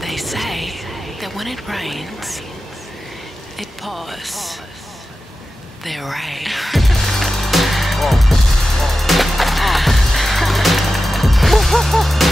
They say that when it rains, it pours. Their rain. Hear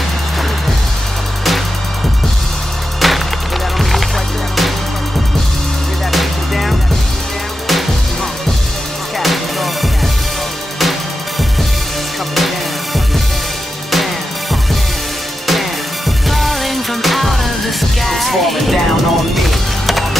out of the sky.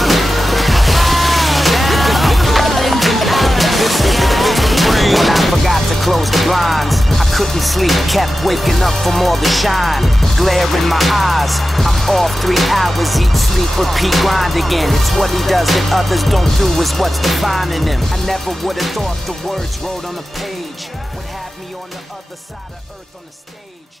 When I forgot to close the blinds, I couldn't sleep, kept waking up from all the shine. Glare in my eyes, I'm off three hours, eat, sleep, repeat, grind again. It's what he does that others don't do, is what's defining him. Never would have thought the words wrote on a page would have me on the other side of earth on the stage.